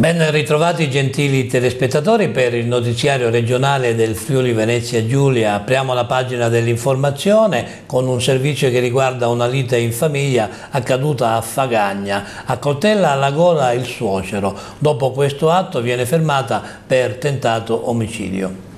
Ben ritrovati gentili telespettatori per il notiziario regionale del Friuli Venezia Giulia. Apriamo la pagina dell'informazione con un servizio che riguarda una lite in famiglia accaduta a Fagagna. Accoltella alla gola il suocero. Dopo questo atto viene fermata per tentato omicidio.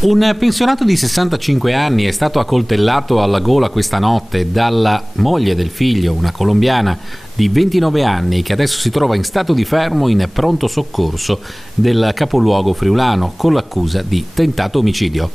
Un pensionato di 65 anni è stato accoltellato alla gola questa notte dalla moglie del figlio, una colombiana di 29 anni che adesso si trova in stato di fermo in pronto soccorso del capoluogo friulano con l'accusa di tentato omicidio.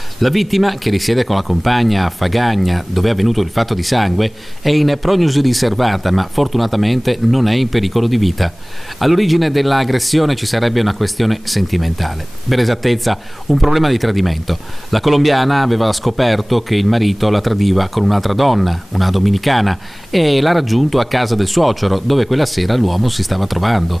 La vittima, che risiede con la compagna a Fagagna, dove è avvenuto il fatto di sangue, è in prognosi riservata, ma fortunatamente non è in pericolo di vita. All'origine dell'aggressione ci sarebbe una questione sentimentale. Per esattezza, un problema di tradimento. La colombiana aveva scoperto che il marito la tradiva con un'altra donna, una dominicana, e l'ha raggiunto a casa del suo suocero, dove quella sera l'uomo si stava trovando.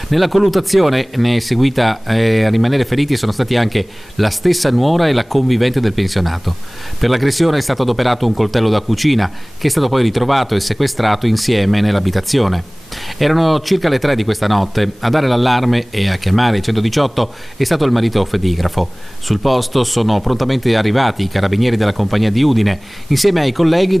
Nella colluttazione ne è seguita eh, a rimanere feriti sono stati anche la stessa nuora e la convivente del pensionato. Per l'aggressione è stato adoperato un coltello da cucina, che è stato poi ritrovato e sequestrato insieme nell'abitazione. Erano circa le tre di questa notte. A dare l'allarme e a chiamare il 118 è stato il marito fedigrafo. Sul posto sono prontamente arrivati i carabinieri della compagnia di Udine, insieme ai colleghi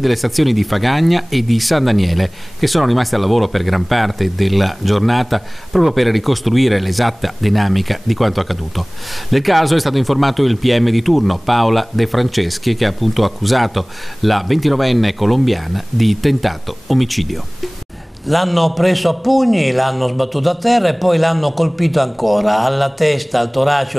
delle stazioni di Fagagna e di San Daniele, che sono rimasti al lavoro per gran parte della giornata proprio per ricostruire l'esatta dinamica di quanto accaduto. Del caso è stato informato il PM di turno, Paola De Franceschi, che ha appunto accusato la 29enne colombiana di tentato omicidio. L'hanno preso a pugni, l'hanno sbattuto a terra e poi l'hanno colpito ancora, alla testa, al torace,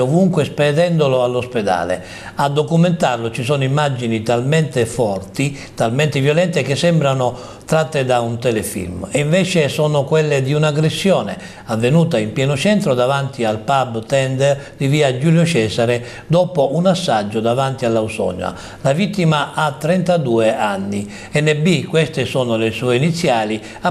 ovunque, spedendolo all'ospedale. A documentarlo ci sono immagini talmente forti, talmente violente che sembrano tratte da un telefilm e invece sono quelle di un'aggressione avvenuta in pieno centro davanti al pub Tender di via Giulio Cesare dopo un assaggio davanti all'Ausonia. La vittima ha 32 anni. NB, queste sono le sue iniziali, ha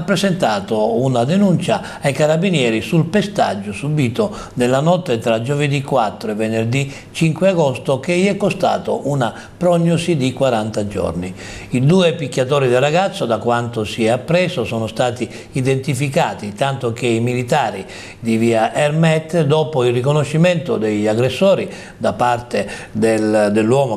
presentato presentato una denuncia ai carabinieri sul pestaggio subito nella notte tra giovedì 4 e venerdì 5 agosto che gli è costato una prognosi di 40 giorni. I due picchiatori del ragazzo, da quanto si è appreso, sono stati identificati, tanto che i militari di via Hermet, dopo il riconoscimento degli aggressori da parte del, dell'uomo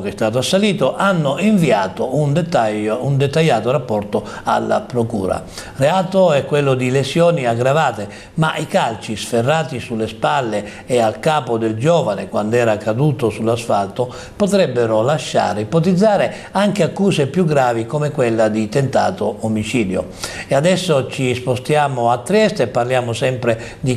che è stato assalito, hanno inviato un, dettaglio, un dettagliato rapporto alla procura. Reato caso è quello di lesioni aggravate, ma i calci sferrati sulle spalle e al capo del giovane quando era caduto sull'asfalto potrebbero lasciare ipotizzare anche accuse più gravi come quella di tentato omicidio. E adesso ci spostiamo a Trieste e parliamo sempre di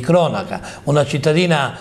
cronaca. Una cittadina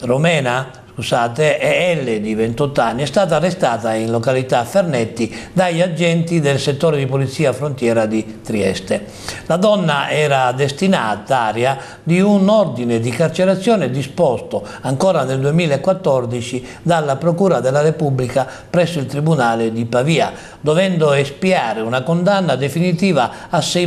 romena scusate, è L di 28 anni, è stata arrestata in località Fernetti dagli agenti del settore di polizia frontiera di Trieste. La donna era destinataria di un ordine di carcerazione disposto ancora nel 2014 dalla Procura della Repubblica presso il Tribunale di Pavia, dovendo espiare una condanna definitiva a sei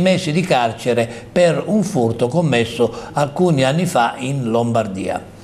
mesi di carcere per un furto commesso alcuni anni fa in Lombardia.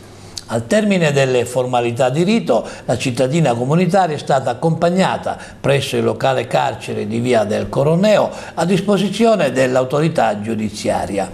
Al termine delle formalità di rito, la cittadina comunitaria è stata accompagnata presso il locale carcere di via del Coroneo a disposizione dell'autorità giudiziaria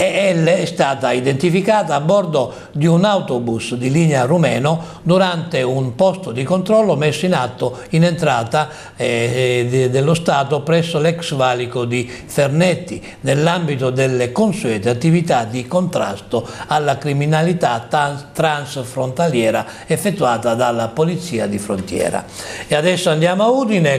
e L è stata identificata a bordo di un autobus di linea rumeno durante un posto di controllo messo in atto in entrata eh, eh dello Stato presso l'ex valico di Fernetti nell'ambito delle consuete attività di contrasto alla criminalità transfrontaliera effettuata dalla Polizia di Frontiera. E adesso andiamo a Udine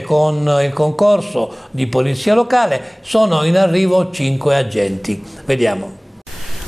con il concorso di polizia locale, sono in arrivo 5 agenti. Vediamo.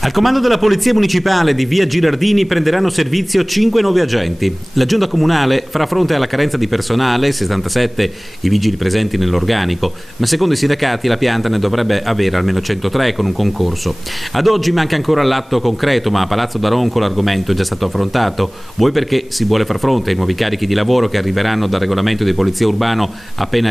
Al comando della Polizia Municipale di Via Girardini prenderanno servizio 5 nuovi agenti. La giunta comunale farà fronte alla carenza di personale, 67 i vigili presenti nell'organico, ma secondo i sindacati la pianta ne dovrebbe avere almeno 103 con un concorso. Ad oggi manca ancora l'atto concreto, ma a Palazzo d'Aronco l'argomento è già stato affrontato, vuoi perché si vuole far fronte ai nuovi carichi di lavoro che arriveranno dal regolamento di polizia urbano appena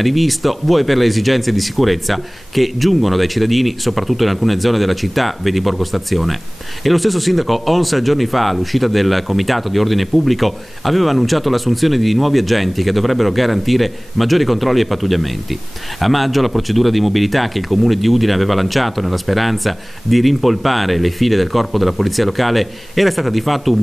rivisto, vuoi per le esigenze di sicurezza che giungono dai cittadini, soprattutto in alcune zone della città, vedi Borgo Stazione situazione. E lo stesso sindaco Onsal giorni fa, all'uscita del Comitato di Ordine Pubblico, aveva annunciato l'assunzione di nuovi agenti che dovrebbero garantire maggiori controlli e pattugliamenti. A maggio la procedura di mobilità che il comune di Udine aveva lanciato nella speranza di rimpolpare le file del corpo della polizia locale era stata di fatto un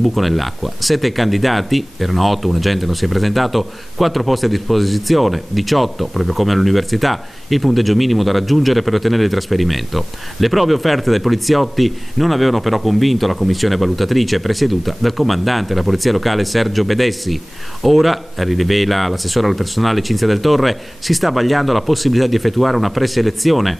buco nell'acqua. Sette candidati, erano otto, un agente non si è presentato, quattro posti a disposizione, 18, proprio come all'università, il punteggio minimo da raggiungere per ottenere il trasferimento. Le prove offerte dai poliziotti non avevano però convinto la commissione valutatrice presieduta dal comandante della polizia locale Sergio Bedessi. Ora, rivela l'assessore al personale Cinzia del Torre, si sta vagliando la possibilità di effettuare una preselezione,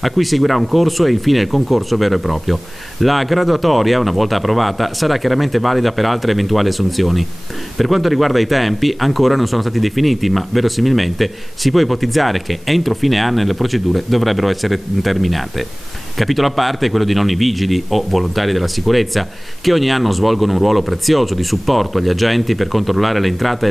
a cui seguirà un corso e infine il concorso vero e proprio. La graduatoria, una volta approvata, sarà chiaramente valida per altre eventuali assunzioni. Per quanto riguarda i tempi, ancora non sono stati definiti, ma verosimilmente si può ipotizzare che entro fine anno le procedure dovrebbero essere terminate. Capitolo a parte è quello di nonni vigili o volontari della sicurezza, che ogni anno svolgono un ruolo prezioso di supporto agli agenti per controllare l'entrata e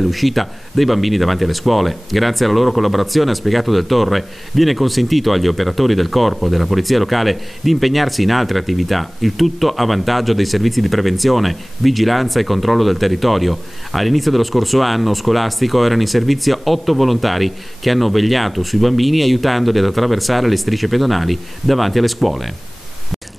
l'uscita dei bambini davanti alle scuole. Grazie alla loro collaborazione, ha spiegato Del Torre, viene consentito agli operatori del corpo della polizia locale di impegnarsi in altre attività, il tutto a vantaggio dei servizi di prevenzione, vigilanza e controllo del territorio. All'inizio dello scorso anno scolastico erano in servizio otto volontari che hanno vegliato sui bambini aiutandoli ad attraversare le strisce pedonali davanti alle scuole scuole.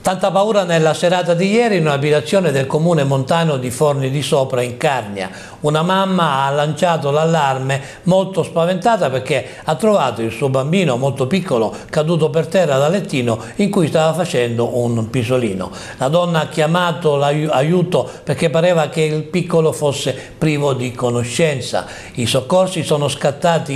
Tanta paura nella serata di ieri in un'abitazione del comune montano di Forni di Sopra in Carnia. Una mamma ha lanciato l'allarme molto spaventata perché ha trovato il suo bambino molto piccolo caduto per terra dal lettino in cui stava facendo un pisolino. La donna ha chiamato l'aiuto perché pareva che il piccolo fosse privo di conoscenza. I soccorsi sono scattati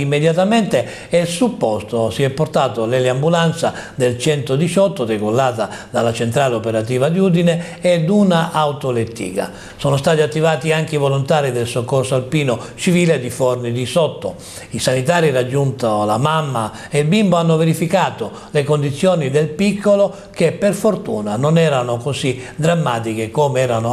immediatamente e sul posto si è portato l'eliambulanza del 118 decollata dalla città centrale operativa di Udine ed una autolettiga. Sono stati attivati anche i volontari del soccorso alpino civile di Forni di Sotto. I sanitari raggiunto la mamma e il bimbo hanno verificato le condizioni del piccolo che per fortuna non erano così drammatiche come erano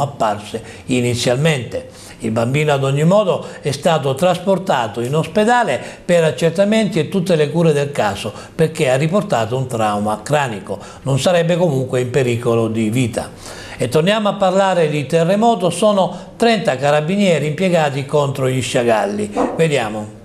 apparse inizialmente. Il bambino ad ogni modo è stato trasportato in ospedale per accertamenti e tutte le cure del caso perché ha riportato un trauma cranico. Non sarebbe comunque in pericolo di vita. E torniamo a parlare di terremoto, sono 30 carabinieri impiegati contro gli sciagalli. Vediamo.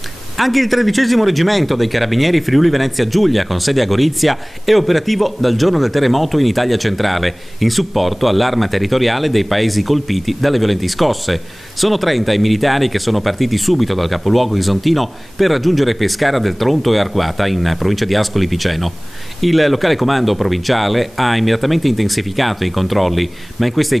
Anche il tredicesimo reggimento dei Carabinieri Friuli Venezia Giulia, con sede a Gorizia, è operativo dal giorno del terremoto in Italia centrale, in supporto all'arma territoriale dei paesi colpiti dalle violenti scosse. Sono 30 i militari che sono partiti subito dal capoluogo isontino per raggiungere Pescara del Tronto e Arquata, in provincia di Ascoli Piceno. Il locale comando provinciale ha immediatamente intensificato i controlli, ma in queste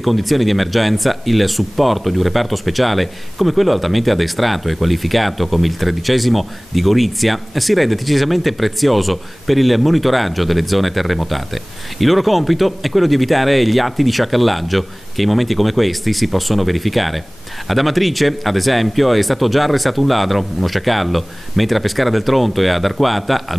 condizioni di emergenza il supporto di un reparto speciale, come quello altamente addestrato e qualificato come il tredicesimo di Gorizia si rende decisamente prezioso per il monitoraggio delle zone terremotate. Il loro compito è quello di evitare gli atti di sciacallaggio che in momenti come questi si possono verificare. Ad Amatrice, ad esempio, è stato già arrestato un ladro, uno sciacallo, mentre a Pescara del Tronto e ad Arquata, al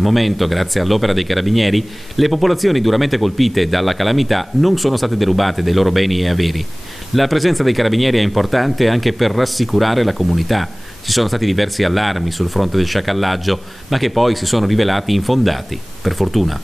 momento, grazie all'opera dei carabinieri, le popolazioni duramente colpite dalla calamità non sono state derubate dei loro beni e averi. La presenza dei carabinieri è importante anche per rassicurare la comunità. Ci sono stati diversi allarmi sul fronte del sciacallaggio, ma che poi si sono rivelati infondati, per fortuna.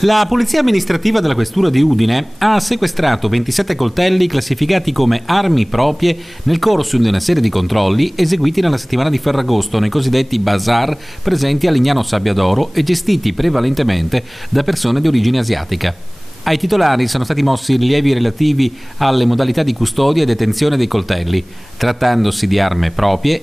La Polizia amministrativa della Questura di Udine ha sequestrato 27 coltelli classificati come armi proprie nel corso di una serie di controlli eseguiti nella settimana di Ferragosto nei cosiddetti bazar presenti a Lignano Sabbiadoro e gestiti prevalentemente da persone di origine asiatica. Ai titolari sono stati mossi rilievi relativi alle modalità di custodia e detenzione dei coltelli. Trattandosi di armi proprie,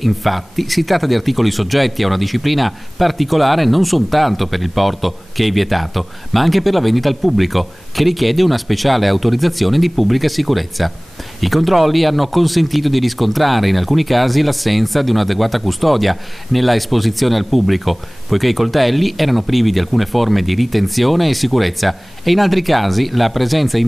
infatti, si tratta di articoli soggetti a una disciplina particolare non soltanto per il porto, che è vietato, ma anche per la vendita al pubblico, che richiede una speciale autorizzazione di pubblica sicurezza. I controlli hanno consentito di riscontrare in alcuni casi l'assenza di un'adeguata custodia nella esposizione al pubblico, poiché i coltelli erano privi di alcune forme di ritenzione e sicurezza e in altri casi la presenza in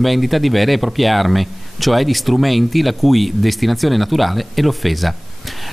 vendita di vere e proprie armi, cioè di strumenti la cui destinazione naturale è l'offesa.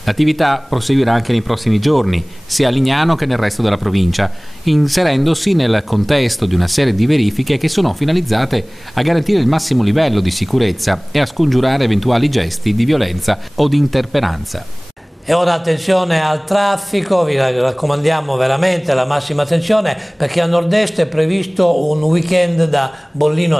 L'attività proseguirà anche nei prossimi giorni, sia a Lignano che nel resto della provincia, inserendosi nel contesto di una serie di verifiche che sono finalizzate a garantire il massimo livello di sicurezza e a scongiurare eventuali gesti di violenza o di interperanza. E ora attenzione al traffico, vi raccomandiamo veramente la massima attenzione perché a nord-est è previsto un weekend da bollino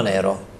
nero.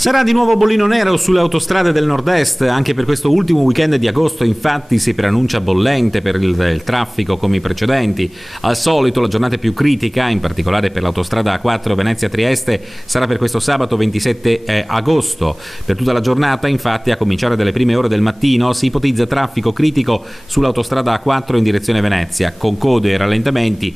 Sarà di nuovo bollino nero sulle autostrade del nord-est, anche per questo ultimo weekend di agosto infatti si preannuncia bollente per il, il, traffico come i precedenti. Al solito la giornata più critica, in particolare per l'autostrada A4 Venezia-Trieste, sarà per questo sabato 27 eh, agosto. Per tutta la giornata infatti a cominciare dalle prime ore del mattino si ipotizza traffico critico sull'autostrada A4 in direzione Venezia, con code e rallentamenti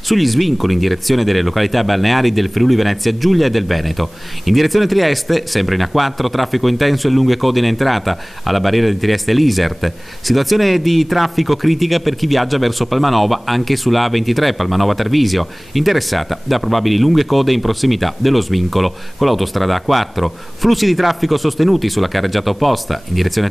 sugli svincoli in direzione delle località balneari del Friuli Venezia Giulia e del Veneto. In direzione Trieste, sempre in A4, traffico intenso e lunghe code in entrata alla barriera di Trieste-Lisert. Situazione di traffico critica per chi viaggia verso Palmanova anche sulla A23 Palmanova-Tarvisio, interessata da probabili lunghe code in prossimità dello svincolo con l'autostrada A4. Flussi di traffico sostenuti sulla carreggiata opposta in direzione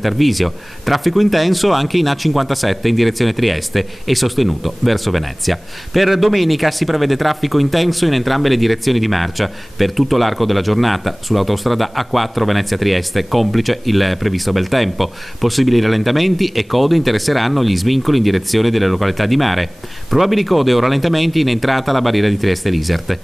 Tarvisio. Traffico intenso anche in A57 in direzione Trieste e sostenuto verso Venezia. Per domenica si prevede traffico intenso in entrambe le direzioni di marcia per tutto l'arco della giornata sull'autostrada A4 4 Venezia-Trieste, complice il previsto bel tempo. Possibili rallentamenti e code interesseranno gli svincoli in direzione delle località di mare. Probabili code o rallentamenti in entrata alla barriera di Trieste-Lisert.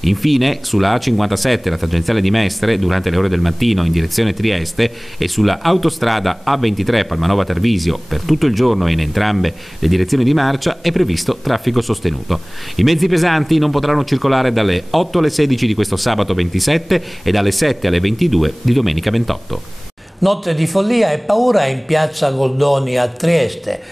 Infine, sulla A57, la tangenziale di Mestre, durante le ore del mattino in direzione Trieste e sulla autostrada A23 Palmanova-Tarvisio per tutto il giorno in entrambe le direzioni di marcia è previsto traffico sostenuto. I mezzi pesanti non potranno circolare dalle 8 alle 16 di questo sabato 27 e dalle 7 alle 22 di domenica 28. Notte di follia e paura in piazza Goldoni a Trieste.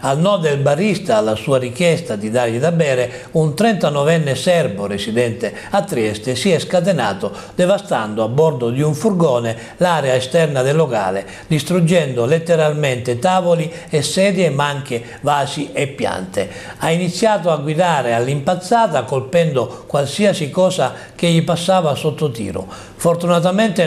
Al no del barista alla sua richiesta di dargli da bere, un 39enne serbo residente a Trieste si è scatenato devastando a bordo di un furgone l'area esterna del locale, distruggendo letteralmente tavoli e sedie ma anche vasi e piante. Ha iniziato a guidare all'impazzata colpendo qualsiasi cosa che gli passava sotto tiro. Fortunatamente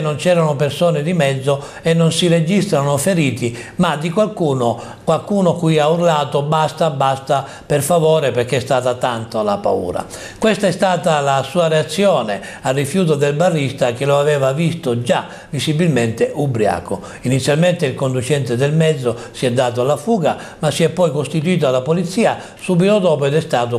non c'erano persone di mezzo e non si registrano feriti, ma di qualcuno, qualcuno cui ha urlato basta, basta, per favore, perché è stata tanto la paura. Questa è stata la sua reazione al rifiuto del barista che lo aveva visto già visibilmente ubriaco. Inizialmente il conducente del mezzo si è dato alla fuga, ma si è poi costituito alla polizia subito dopo ed è stato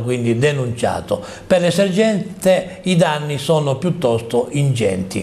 quindi denunciato. Per l'esergente i danni sono piuttosto ingenti.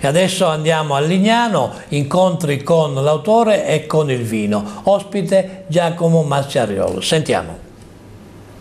E adesso andiamo a Lignano, incontri con l'autore e con il vino. Ospite Giacomo Macciariolo. Sentiamo.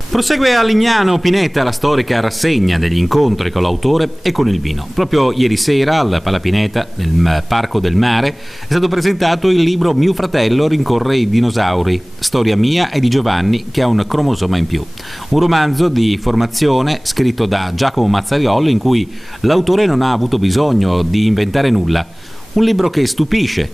Prosegue a Lignano Pineta la storica rassegna degli incontri con l'autore e con il vino. Proprio ieri sera al Palapineta, nel Parco del Mare, è stato presentato il libro Mio fratello rincorre i dinosauri, storia mia e di Giovanni che ha un cromosoma in più. Un romanzo di formazione scritto da Giacomo Mazzariolo in cui l'autore non ha avuto bisogno di inventare nulla. Un libro che stupisce,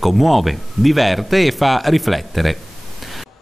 commuove, diverte e fa riflettere.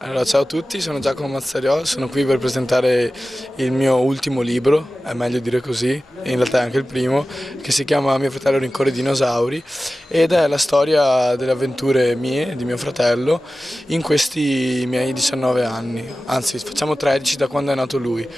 Allora, ciao a tutti, sono Giacomo Mazzariò, sono qui per presentare il mio ultimo libro, è meglio dire così, in realtà è anche il primo, che si chiama Mio fratello rincorre i dinosauri ed è la storia delle avventure mie di mio fratello in questi miei 19 anni, anzi facciamo 13 da quando è nato lui.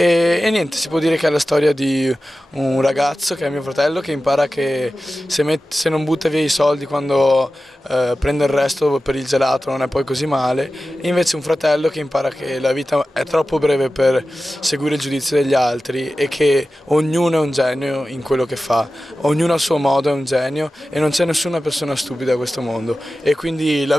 E, e, niente, si può dire che è la storia di un ragazzo che è mio fratello che impara che se, met, se non butta via i soldi quando eh, prende il resto per il gelato non è poi così male. E invece un fratello che impara che la vita è troppo breve per seguire il giudizio degli altri e che ognuno è un genio in quello che fa, ognuno a suo modo è un genio e non c'è nessuna persona stupida a questo mondo. E quindi la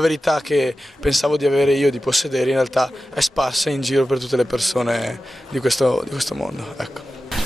verità che pensavo di avere io, di possedere, in realtà è sparsa in giro per tutte le persone di questo di questo mondo. Ecco.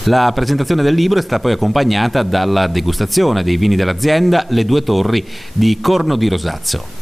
La presentazione del libro è stata poi accompagnata dalla degustazione dei vini dell'azienda Le Due Torri di Corno di Rosazzo.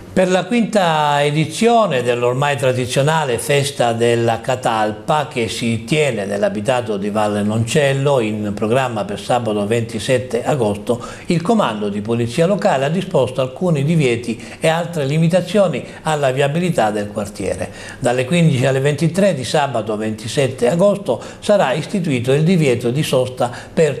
Per la quinta edizione dell'ormai tradizionale festa della Catalpa che si tiene nell'abitato di Valle Noncello in programma per sabato 27 agosto, il comando di polizia locale ha disposto alcuni divieti e altre limitazioni alla viabilità del quartiere. Dalle 15 alle 23 di sabato 27 agosto sarà istituito il divieto di sosta per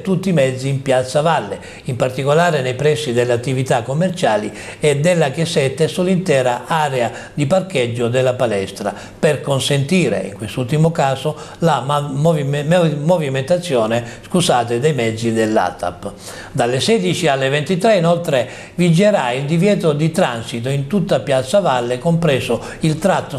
tutti i mezzi in Piazza Valle, in particolare nei pressi delle attività commerciali e della chiesetta solidarietà sull'intera area di parcheggio della palestra per consentire in quest'ultimo caso la movimentazione scusate, dei mezzi dell'ATAP. Dalle 16 alle 23 inoltre vigerà il divieto di transito in tutta Piazza Valle compreso il tratto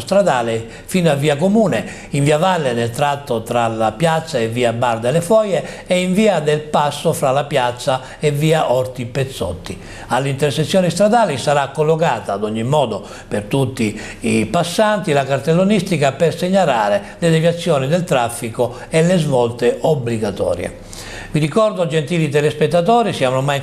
stradale fino a Via Comune, in Via Valle nel tratto tra la piazza e Via Bar delle Foie e in Via del Passo fra la piazza e Via Orti Pezzotti. Alle intersezioni stradali sarà collocata ad ogni modo per tutti i passanti la cartellonistica per segnalare le deviazioni del traffico e le svolte obbligatorie. Vi ricordo, gentili telespettatori, siamo ormai in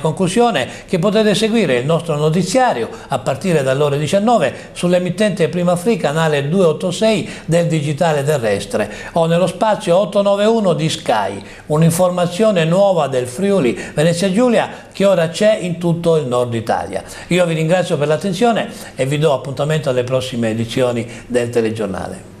conclusione, che potete seguire il nostro notiziario a partire dalle ore 19 sull'emittente Prima Free, canale 286 del digitale terrestre o nello spazio 891 di Sky, un'informazione nuova del Friuli Venezia Giulia che ora c'è in tutto il nord Italia. Io vi ringrazio per l'attenzione e vi do appuntamento alle prossime edizioni del telegiornale.